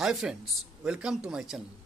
Hi friends welcome to my channel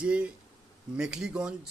যে মেখলিগঞ্জ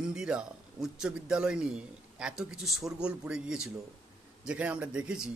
ইন্দিরা উচ্চ বিদ্যালয় নিয়ে এত কিছু শোরগোল পড়ে গিয়েছিল, যেখানে আমরা দেখেছি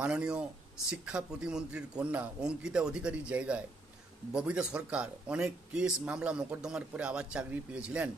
মাননীয় শিক্ষা প্রতিমন্ত্রীর কন্যা অঙ্কিতা অধিকারীর জায়গায় ববিতা সরকার অনেক কেস মামলা মোকদ্দমার পরে আবার চাকরি পেয়েছিলেন।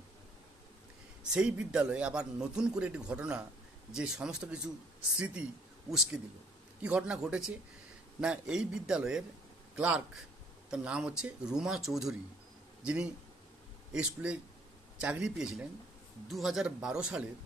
সেই বিদ্যালয়ে আবার নতুন করে একটি ঘটনা, যে সমস্ত কিছু স্মৃতি উস্কে দিল। কি ঘটনা ঘটেছে? না, এই বিদ্যালয়ের ক্লার্ক, তার নাম হচ্ছে রুমা চৌধুরী, যিনি এই স্কুলে চাকরি পেয়েছিলেন দু হাজার বারো সালের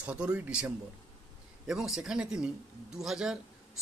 সতেরোই ডিসেম্বর এবং সেখানে তিনি দু হাজার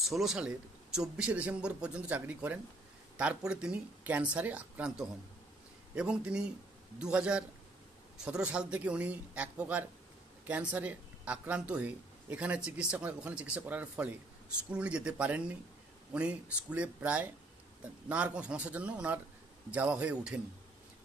ষোলো সালের চব্বিশে ডিসেম্বর পর্যন্ত চাকরি করেন। তারপরে তিনি ক্যান্সারে আক্রান্ত হন এবং তিনি দু হাজার সতেরো সাল থেকে উনি এক প্রকার ক্যান্সারে আক্রান্ত হয়ে এখানে চিকিৎসা ওখানে চিকিৎসা করার ফলে স্কুল উনি যেতে পারেননি। উনি স্কুলে প্রায় নানা রকম সমস্যার জন্য ওনার যাওয়া হয়ে ওঠেনি।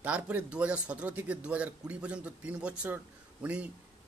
তারপরে দু হাজার সতেরো থেকে দু হাজার কুড়ি পর্যন্ত তিন বছর উনি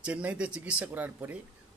চেন্নাইতে চিকিৎসা করার পরে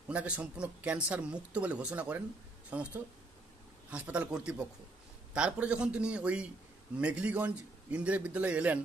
ওনাকে সম্পূর্ণ ক্যান্সার মুক্ত বলে ঘোষণা করেন সমস্ত হাসপাতাল কর্তৃপক্ষ। তারপরে যখন তিনি ওই মেঘলিগঞ্জ ইন্দিরা বিদ্যালয়ে এলেন,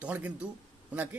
তখন কিন্তু ওনাকে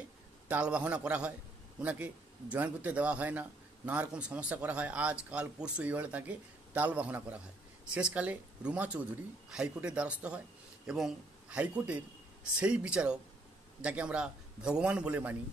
টালবাহনা করা হয়, ওনাকে জয়েন করতে দেওয়া হয় না নানা রকম সমস্যা করা হয়, আজ, কাল, পরশু এইভাবে তাকে টালবাহনা করা হয়। শেষকালে রুমা চৌধুরী হাইকোর্টের দ্বারস্থ হয় এবং হাইকোর্টের সেই বিচারক, যাকে আমরা ভগবান বলে মানি,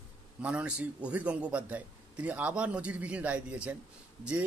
মাননীয় শ্রী গঙ্গোপাধ্যায়, তিনি আবার নজিরবিহীন রায় দিয়েছেন যে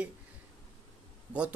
গত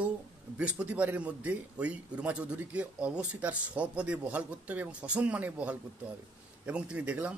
বৃহস্পতিবারের মধ্যে ওই রুমা চৌধুরীকে অবশ্যই তার স্বপদে বহাল করতে হবে এবং সসম্মানে বহাল করতে হবে। এবং তিনি দেখলাম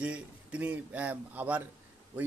যে তিনি আবার ওই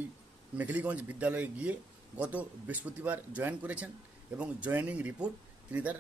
মেঘলিগঞ্জ বিদ্যালয়ে গিয়ে গত বৃহস্পতিবার জয়েন করেছেন এবং জয়েনিং রিপোর্ট তিনি তার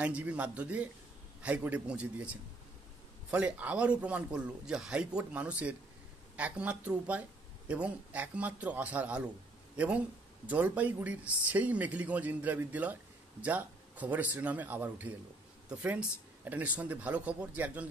আইনজীবীর মাধ্য দিয়ে হাইকোর্টে পৌঁছে দিয়েছেন। ফলে আবারও প্রমাণ করল যে হাইকোর্ট মানুষের একমাত্র উপায় এবং একমাত্র আশার আলো এবং জলপাইগুড়ির সেই মেঘলিগঞ্জ ইন্দিরা বিদ্যালয় যা খবরের শিরোনামে আবার উঠে এলো। তো ফ্রেন্ডস এটা নিঃসন্দেহে ভালো খবর যে একজন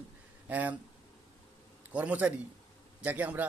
কর্মচারী যাকে আমরা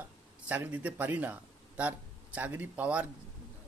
চাকরি দিতে পারি না, তার চাকরি পাওয়ার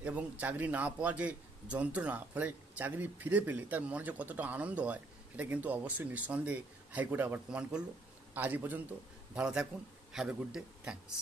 এবং চাকরি না পাওয়ার যে যন্ত্রণা, ফলে চাকরি ফিরে পেলে তার মনে যে কতটা আনন্দ হয়, সেটা কিন্তু অবশ্যই নিঃসন্দেহে হাইকোর্টে আবার প্রমাণ করল। আজই পর্যন্ত, ভালো থাকুন have a good day thanks